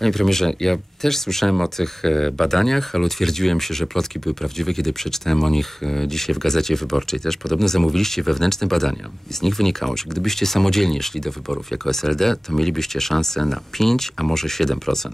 Panie premierze, ja też słyszałem o tych e, badaniach, ale utwierdziłem się, że plotki były prawdziwe, kiedy przeczytałem o nich e, dzisiaj w Gazecie Wyborczej też. Podobno zamówiliście wewnętrzne badania i z nich wynikało, że gdybyście samodzielnie szli do wyborów jako SLD, to mielibyście szansę na 5, a może 7%.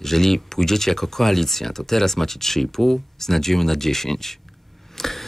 Jeżeli pójdziecie jako koalicja, to teraz macie 3,5 z nadzieją na 10.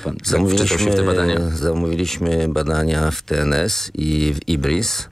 Pan zamówiliśmy, się w te badania? Zamówiliśmy badania w TNS i w IBRIS.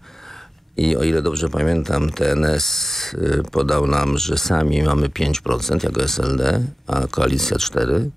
I o ile dobrze pamiętam, TNS y, podał nam, że sami mamy 5% jako SLD, a koalicja 4%,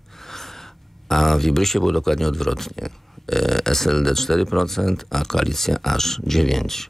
a w Ibrysie było dokładnie odwrotnie. Y, SLD 4%, a koalicja aż 9%.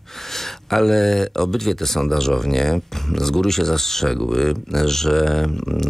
Ale obydwie te sondażownie z góry się zastrzegły, że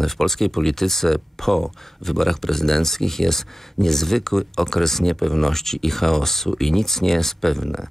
w polskiej polityce po wyborach prezydenckich jest niezwykły okres niepewności i chaosu i nic nie jest pewne.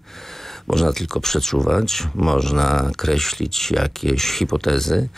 Można tylko przeczuwać, można kreślić jakieś hipotezy,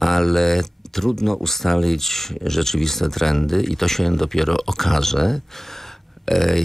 ale trudno ustalić rzeczywiste trendy i to się dopiero okaże, e,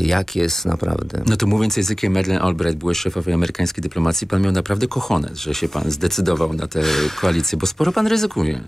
jak jest naprawdę. No to mówiąc językiem Madeleine Albright, byłeś szefowej amerykańskiej dyplomacji, pan miał naprawdę kochones, że się pan zdecydował na tę koalicję, bo sporo pan ryzykuje.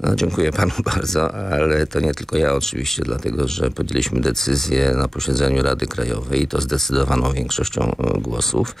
No, dziękuję panu bardzo, ale to nie tylko ja oczywiście, dlatego że podjęliśmy decyzję na posiedzeniu Rady Krajowej i to zdecydowaną większością e, głosów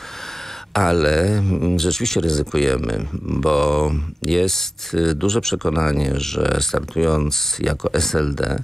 ale mm, rzeczywiście ryzykujemy, bo jest e, duże przekonanie, że startując jako SLD,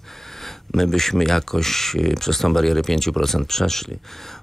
my byśmy jakoś e, przez tą barierę 5% przeszli.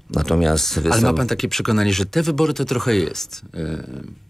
Natomiast... Ale ma pan takie przekonanie, że te wybory to trochę jest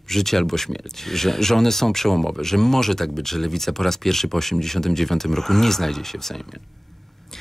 życie albo śmierć, że, że one są przełomowe, że może tak być, że Lewica po raz pierwszy po 1989 roku nie znajdzie się w Sejmie.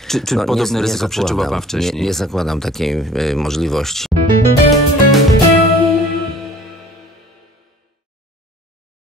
Czy, czy no, podobne nie, ryzyko przeczuwał pan wcześniej? Nie, nie zakładam takiej y, możliwości.